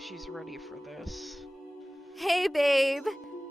she's ready for this. Hey, babe.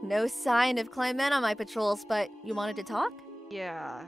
No sign of Clement on my patrols, but you wanted to talk? Yeah.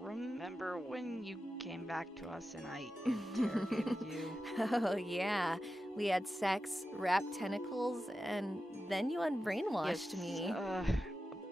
Remember when you came back to us and I interrogated you? Oh, yeah. We had sex, wrapped tentacles, and then you unbrainwashed Yes, me. Uh,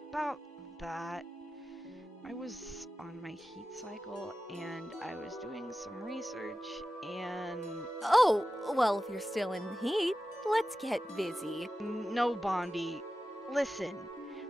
about that. I was on my heat cycle and I was doing some research and Oh, well, if you're still in heat, let's get busy. no Bondi. Listen,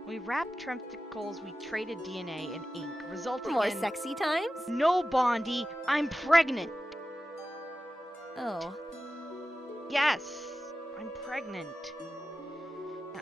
we wrapped tentacles, we traded DNA and ink, resulting More in sexy times? no Bondi. I'm pregnant. Oh, Yes, I'm pregnant.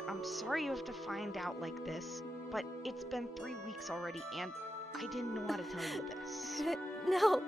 I'm sorry you have to find out like this, but it's been three weeks already, and I didn't know how to tell you this. no,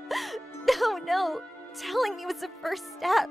no, no. Telling me was the first step,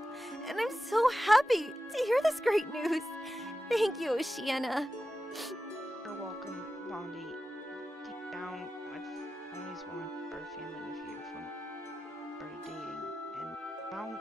and I'm so happy to hear this great news. Thank you, Oceana. You're welcome, Bondi. Deep down, I've always wanted a family with you from started dating, and now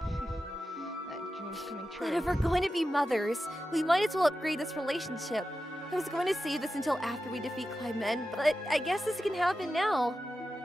that dream's coming true. But if we're going to be mothers, we might as well upgrade this relationship. I was going to save this until after we defeat Clement, but I guess this can happen now.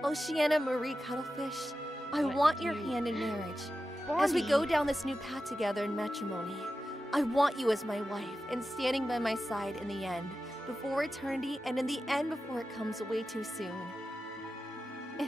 Oceana Marie Cuttlefish, I want your hand in marriage. As we go down this new path together in matrimony, I want you as my wife and standing by my side in the end, before eternity, and in the end before it comes way too soon.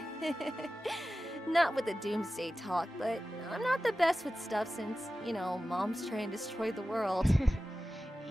not with the doomsday talk, but I'm not the best with stuff since, you know, mom's trying to destroy the world.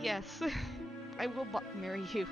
Yes, I will marry you,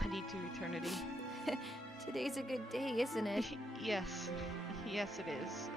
Bondi to eternity. Today's a good day, isn't it? yes, yes it is.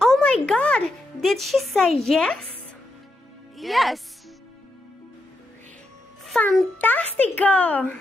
Oh my god! Did she say yes? Yes! Fantastico!